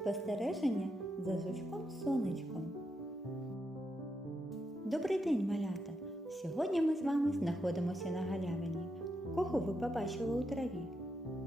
Спостереження за жучком сонечком. Добрий день, малята! Сьогодні ми з вами знаходимося на галявині. Кого ви побачили у траві?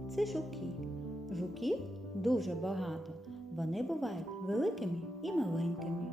Це жуки. Жуків дуже багато. Вони бувають великими і маленькими.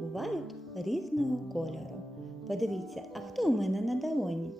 Бувають різного кольору. Подивіться, а хто у мене на долоні?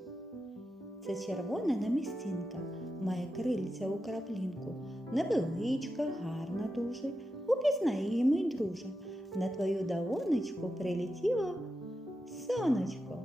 Це червона намістинка, має крильця у краплінку, невеличка, гарна дуже. Упізнай її, мій друже. На твою долонечку прилетіло сонечко.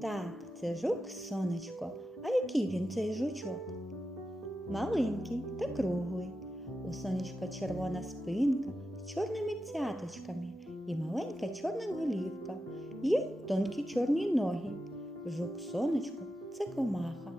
Так, це жук сонечко. А який він цей жучок? Маленький та круглий. У сонечка червона спинка з чорними цяточками і маленька чорна голівка. Є тонкі чорні ноги. Жук сонечко це комаха.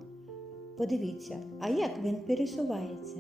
Подивіться, а як він пересувається?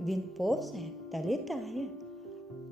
Він повзає та літає.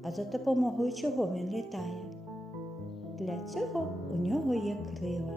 А за допомогою чого він літає? Для цього у нього є крила.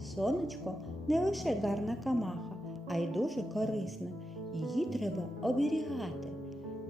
Сонечко не лише гарна камаха, а й дуже корисна. Її треба оберігати.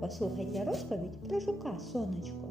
Послухайте розповідь про жука сонечко.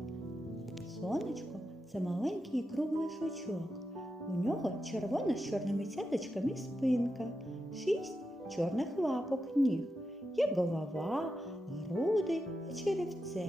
Сонечко це маленький круглий жучок. У нього червона з чорними цяточками спинка, шість чорних лапок ніг. Є голова, груди і черевце.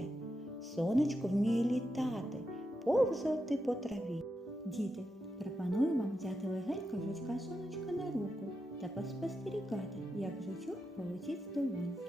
Сонечко вміє літати, повзати по траві. Діти, пропоную вам взяти легенько жучка сонечка на руку та поспостерігати, як жучок полетить з долинки.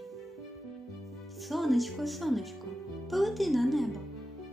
Сонечко, сонечко, полети на небо.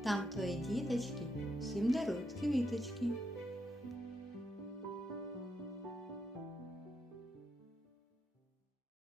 Там твої діточки всім дарують квіточки.